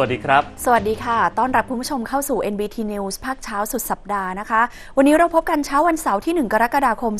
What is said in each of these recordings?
วัสดีครับ สวัสดีค่ะ ต้อนรับคุณผู้ชมเข้าสู่ NBT News ภาคเช้าสุดสัปดาห์นะคะ วันนี้เราพบกันเช้าวันเสาร์ที่ 1 กรกฎาคม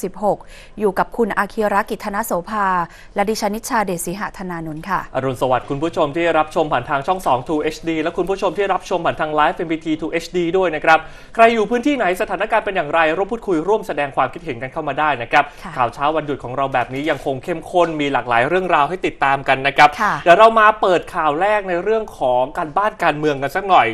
2566 อยู่กับคุณอาคิระกิตธนโสภา และดิฉันนิชชาเดชสิหธนานุนค่ะ อรุณสวัสดิ์คุณผู้ชมที่รับชมผ่านทางช่อง 2 2 HD และคุณผู้ชมที่รับชมผ่านทางไลฟ์ MBT 2 HD ด้วยนะครับ ใครอยู่พื้นที่ไหนสถานการณ์เป็นอย่างไรร่วมพูดคุยร่วมแสดงความคิดเห็นกันเข้ามาได้นะครับค่ะข่าวเช้าวันหยุดของเราแบบนี้ยังคงเข้มข้นมีหลากหลายเรื่องราวให้ติดตามกันนะครับค่ะเดี๋ยวเรามาเปิดข่าวแรกในเรื่องของการบ้านการเมืองกันสักหน่อย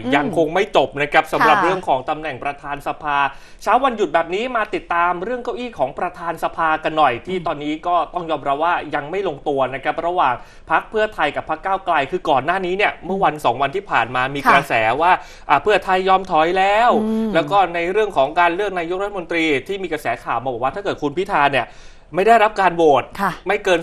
อืมยังคงไม่จบนะครับสำหรับค่ะเรื่องของตำแหน่งประธานสภา เช้าวันหยุดแบบนี้มาติดตามเรื่องเก้าอี้ของประธานสภากันหน่อย ที่ตอนนี้ก็ต้องยอมรับว่ายังไม่ลงตัวนะครับระหว่างพักเพื่อไทยกับพักก้าวไกล คือก่อนหน้านี้เนี่ยเมื่อวันสองวันที่ผ่านมามีค่ะกระแสว่าอ่าเพื่อไทยยอมถอยแล้วอืมแล้วก็ในเรื่องของการเลือกนายกรัฐมนตรีที่มีกระแสข่าวมาบอกว่าถ้าเกิดคุณพิธาเนี่ย ไม่ได้รับการโหวตค่ะไม่เกิน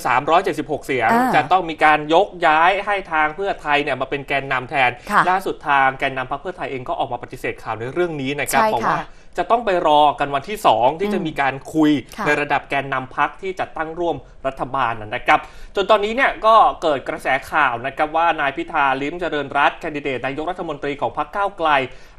376 เสียงอ่าจะต้องมีการยกย้ายให้ทางเพื่อไทยเนี่ยมาเป็นแกนนำแทนค่ะล่าสุดทางแกนนำพรรคเพื่อไทยเองก็ออกมาปฏิเสธข่าวในเรื่องนี้นะครับใช่บอกว่าค่ะ จะต้องไปรอกันวันที่ 2 ที่จะมีการคุยค่ะในระดับแกนนำพักที่จัดตั้งร่วมรัฐบาลนะนะครับ จนตอนนี้เนี่ยก็เกิดกระแสข่าวนะครับว่านายพิธาลิ้มเจริญรัตน์แคนดิเดตนายกรัฐมนตรีของพรรคก้าวไกล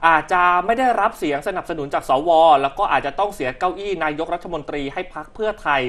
อาจจะไม่ได้รับเสียงสนับสนุนจากสว แล้วก็อาจจะต้องเสียเก้าอี้นายกรัฐมนตรีให้พรรคเพื่อไทย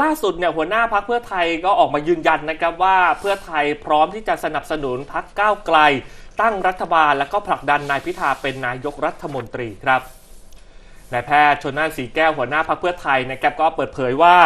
ล่าสุดเนี่ยหัวหน้าพักเพื่อไทยก็ออกมายืนยันนะครับว่าเพื่อไทยพร้อมที่จะสนับสนุนพักก้าวไกล ตั้งรัฐบาลแล้วก็ผลักดันนายพิธาเป็นนายกรัฐมนตรีครับ นายแพทย์ชนน่านสีแก้วหัวหน้าพรรคเพื่อไทยนะครับก็เปิดเผยว่า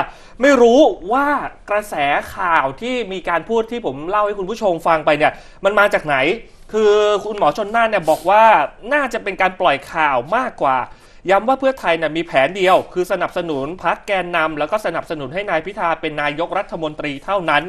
ไม่รู้ว่ากระแสข่าวที่มีการพูดที่ผมเล่าให้คุณผู้ชมฟังไปเนี่ยมันมาจากไหน คือคุณหมอชนน่านเนี่ยบอกว่าน่าจะเป็นการปล่อยข่าวมากกว่า ย้ำว่าเพื่อไทยเนี่ยมีแผนเดียว คือสนับสนุนพักแกนนำแล้วก็สนับสนุนให้นายพิธาเป็นนายกรัฐมนตรีเท่านั้น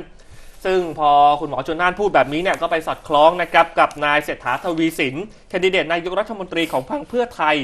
ซึ่งพอคุณหมอชนน่านพูดแบบนี้เนี่ยก็ไปสอดคล้องนะครับกับนายเศรษฐาทวีสินแคนดิเดตนายกรัฐมนตรีของพรรคเพื่อไทย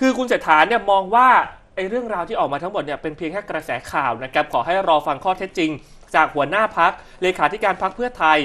คือคุณเศรษฐาเนี่ยมองว่าไอ้เรื่องราวที่ออกมาทั้งหมดเนี่ยเป็นเพียงแค่กระแสข่าวนะครับขอให้รอฟังข้อเท็จจริง จากหัวหน้าพักเลขาธิการพักเพื่อไทย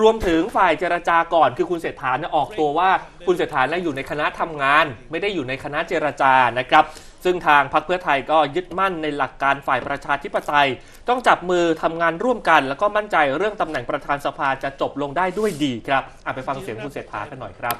รวมถึงฝ่ายเจรจาก่อน คือคุณเศรษฐาเนี่ยออกตัวว่าคุณเศรษฐาเนี่ยอยู่ในคณะทำงาน ไม่ได้อยู่ในคณะเจรจานะครับ ซึ่งทางพักเพื่อไทยก็ยึดมั่นในหลักการฝ่ายประชาธิปไตย ต้องจับมือทำงานร่วมกัน แล้วก็มั่นใจเรื่องตำแหน่งประธานสภาจะจบลงได้ด้วยดีครับอะไปฟังเสียงคุณเศรษฐากันหน่อยครับ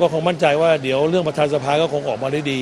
ก็คงมั่นใจว่าเดี๋ยวเรื่องประธานสภาก็คงออกมาได้ดี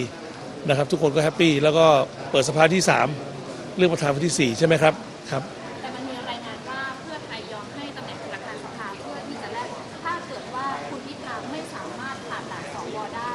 นะครับทุกคนก็แฮปปี้แล้วก็เปิดสภาที่ 3 เรื่องประธานวันที่ 4 ใช่ไหมครับครับแต่มันมีรายงานว่าเพื่อไทยยอมให้ตำแหน่งประธานสภาเพื่อที่จะแลกถ้าเกิดว่าคุณพิธาไม่สามารถผ่านด่านสวได้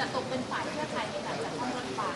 จะตกเป็นฝ่ายเพื่อไทยในการจัดตั้งรัฐบาล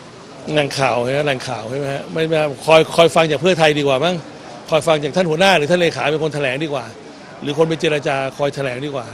แหล่งข่าวใช่ไหมแหล่งข่าวใช่ไหมฮะไม่ไม่คอยคอยฟังจากเพื่อไทยดีกว่ามั้งคอยฟังจากท่านหัวหน้าหรือท่านเลขาเป็นคนแถลงดีกว่า หรือคนไปเจรจาคอยแถลงดีกว่า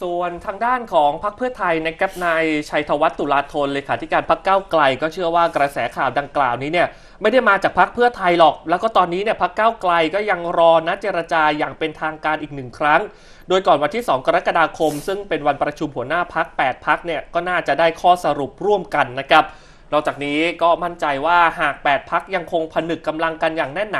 ส่วนทางด้านของพรรคเพื่อไทยนะครับนายชัยธวัฒน์ตุลาธนเลขาธิการพรรคก้าวไกล ก็เชื่อว่ากระแสข่าวดังกล่าวนี้เนี่ยไม่ได้มาจากพรรคเพื่อไทยหรอก แล้วก็ตอนนี้เนี่ยพรรคก้าวไกลก็ยังรอนัดเจรจาอย่างเป็นทางการอีกหนึ่งครั้ง โดยก่อนวันที่ 2 กรกฎาคม ซึ่งเป็นวันประชุมหัวหน้าพรรค8พรรคเนี่ยก็น่าจะได้ข้อสรุปร่วมกันนะครับ นอกจากนี้ก็มั่นใจว่าหาก 8 พักยังคงผนึกกำลังกันอย่างแน่นหน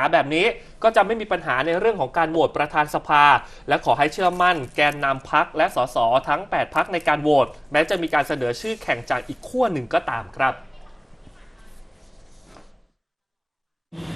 าแบบนี้ ก็จะไม่มีปัญหาในเรื่องของการโหวตประธานสภา และขอให้เชื่อมั่น แกนนำพักและสสทั้ง 8 พักในการโหวตแม้จะมีการเสนอชื่อแข่งจากอีกขั้วหนึ่งก็ตามครับ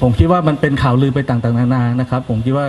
ผมคิดว่ามันเป็นข่าวลือไปต่างๆนานานะครับ ผมคิดว่า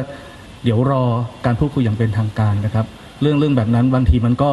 เดี๋ยวรอการพูดคุยอย่างเป็นทางการนะครับ เรื่องเรื่องแบบนั้นบางทีมันก็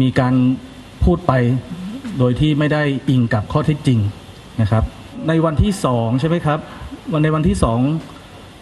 มีการพูดไป โดยที่ไม่ได้อิงกับข้อเท็จจริงนะครับ ในวันที่สองใช่ไหมครับ วันในวันที่สอง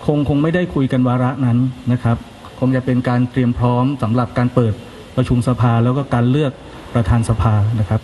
คงคงไม่ได้คุยกันวาระนั้นนะครับ คงจะเป็นการเตรียมพร้อมสำหรับการเปิดประชุมสภาแล้วก็การเลือกประธานสภานะครับ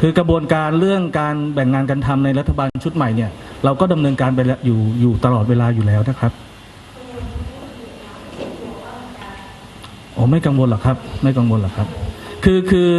คือกระบวนการเรื่องการแบ่งงานกันทำในรัฐบาลชุดใหม่เนี่ย เราก็ดำเนินการไปอยู่อยู่ตลอดเวลาอยู่แล้วนะครับโอ้ไม่กังวลหรอกครับ ไม่กังวลหรอกครับ คือคือ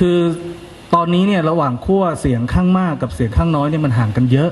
คือตอนนี้เนี่ยระหว่างขั้วเสียงข้างมากกับเสียงข้างน้อยเนี่ยมันห่างกันเยอะ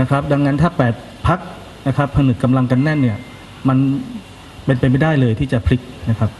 นะครับ ดังนั้นถ้าแปดพักนะครับผนึกกำลังกันแน่นเนี่ยมันเป็นไปไม่ได้เลยที่จะพลิกนะครับ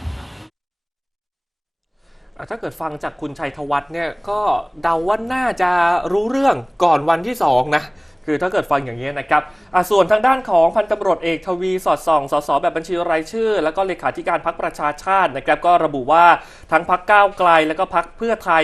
ถ้าเกิดฟังจากคุณชัยธวัฒน์เนี่ยก็เดาว่าน่าจะรู้เรื่องก่อนวันที่สองนะ คือถ้าเกิดฟังอย่างนี้นะครับส่วนทางด้านของพันตำรวจเอกทวีสอดส่องสสแบบบัญชีรายชื่อ แล้วก็เลขาธิการพักประชาชาตินะครับก็ระบุว่าทั้งพักก้าวไกล แล้วก็พักเพื่อไทย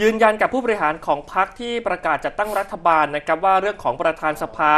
ยืนยันกับผู้บริหารของพักที่ประกาศจัดตั้งรัฐบาลนะครับว่าเรื่องของประธานสภา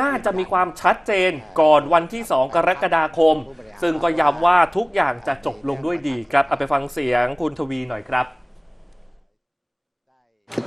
น่าจะมีความชัดเจนก่อนวันที่ 2 กรกฎาคม ซึ่งก็ย้ำว่าทุกอย่างจะจบลงด้วยดีครับเอาไปฟังเสียงคุณทวีหน่อยครับ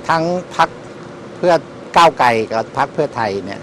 ทั้งพักเพื่อ ก้าวไกลกับพักเพื่อไทยเนี่ย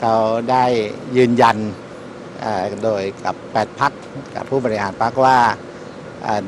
เราได้ยืนยันโดยกับ 8พักกับผู้บริหารพักว่า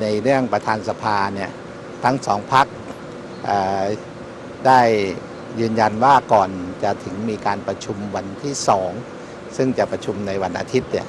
ในเรื่องประธานสภาเนี่ยทั้งสองพักได้ยืนยันว่าก่อนจะถึงมีการประชุมวันที่สองซึ่งจะประชุมในวันอาทิตย์เนี่ย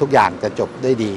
ทุกอย่างจะจบด้วยดี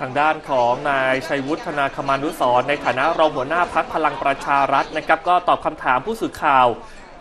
ทางด้านของนายชัยวุฒนาคมานุสรในฐานะรองหัวหน้าพักพลังประชารัฐนะครับ ก็ตอบคำถามผู้สื่อข่าว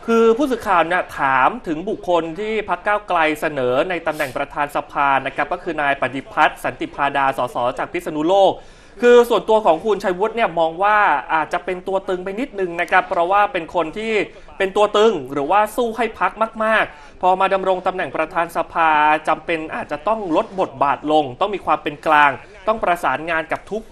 คือผู้สื่อข่าวเนี่ยถามถึงบุคคลที่พักก้าวไกลเสนอในตำแหน่งประธานสภานะครับ ก็คือนายปฏิพัฒน์สันติพาดาสสจากพิษณุโลก คือส่วนตัวของคุณชัยวุฒิเนี่ยมองว่าอาจจะเป็นตัวตึงไปนิดนึงนะครับ เพราะว่าเป็นคนที่เป็นตัวตึงหรือว่าสู้ให้พักมาก ๆ พอมาดำรงตำแหน่งประธานสภาจำเป็นอาจจะต้องลดบทบาทลง ต้องมีความเป็นกลาง ต้องประสานงานกับทุก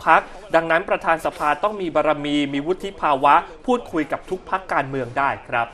พัก ดังนั้นประธานสภาต้องมีบารมี มีวุฒิภาวะ พูดคุยกับทุกพักการเมืองได้ครับ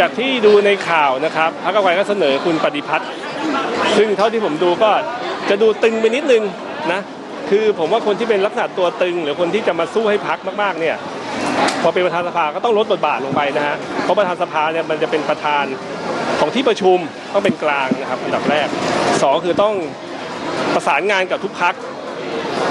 จากที่ดูในข่าวนะครับพรรคก้าวไกลก็เสนอคุณปฏิพัฒน์ซึ่งเท่าที่ผมดูก็จะดูตึงไปนิดนึงนะคือผมว่าคนที่เป็นลักษณะตัวตึง หรือคนที่จะมาสู้ให้พักมากๆเนี่ยพอเป็นประธานสภาก็ต้องลดบทบาทลงไปนะฮะเพราะประธานสภาเนี่ยมันจะเป็นประธานของที่ประชุมต้องเป็นกลางนะครับอันดับแรก สองคือต้องประสานงานกับทุกพัก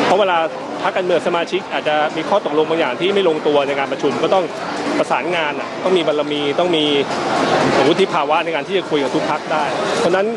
เพราะเวลาพักการเมืองสมาชิก อาจจะมีข้อตกลงบางอย่างที่ไม่ลงตัวในการประชุม ก็ต้องประสานงานอะต้องมีบารมีต้องมีวุฒิภาวะในการที่จะคุยกับทุกพักได้ เพราะฉะนั้น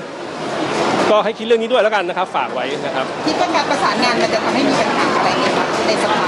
ก็ให้คิดเรื่องนี้ด้วยแล้วกันนะครับ ฝากไว้นะครับคิดว่าการประสานงานมันจะทำให้มีปัญหาอะไรไหมคะในสภา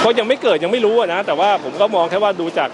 เพราะยังไม่เกิดยังไม่รู้อะนะ แต่ว่าผมก็มองแค่ว่าดูจาก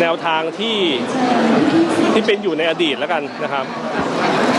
แนวทางที่ที่เป็นอยู่ในอดีตแล้วกันนะครับ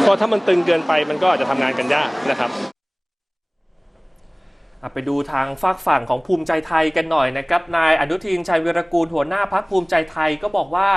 เพราะถ้ามันตึงเกินไปมันก็อาจจะทำงานกันยากนะครับไปดูทางฝากฝั่งของภูมิใจไทยกันหน่อยนะครับ นายอนุทินชัยวีรกูลหัวหน้าพักภูมิใจไทยก็บอกว่า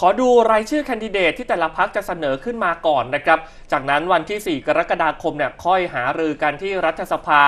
ขอดูรายชื่อแคนดิเดตที่แต่ละพักจะเสนอขึ้นมาก่อนนะครับ จากนั้นวันที่ 4 กรกฎาคมเนี่ยค่อยหารือกันที่รัฐสภา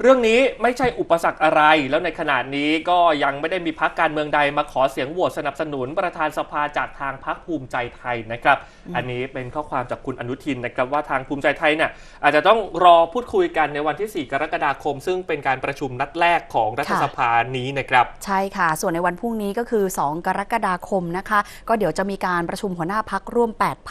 เรื่องนี้ไม่ใช่อุปสรรคอะไร แล้วในขณะนี้ก็ยังไม่ได้มีพักการเมืองใดมาขอเสียงโหวตสนับสนุนประธานสภาจากทางพักภูมิใจไทยนะครับ อันนี้เป็นข้อความจากคุณอนุทินนะครับว่าทางภูมิใจไทยเนี่ยอาจจะต้องรอพูดคุยกันในวันที่ 4 กรกฎาคม ซึ่งเป็นการประชุมนัดแรกของรัฐสภานี้นะครับ ใช่ค่ะ ส่วนในวันพรุ่งนี้ก็คือ 2 กรกฎาคมนะคะ ก็เดี๋ยวจะมีการประชุมหัวหน้าพักร่วม 8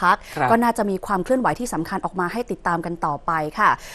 พักครับก็น่าจะมีความเคลื่อนไหวที่สำคัญออกมาให้ติดตามกันต่อไปค่ะ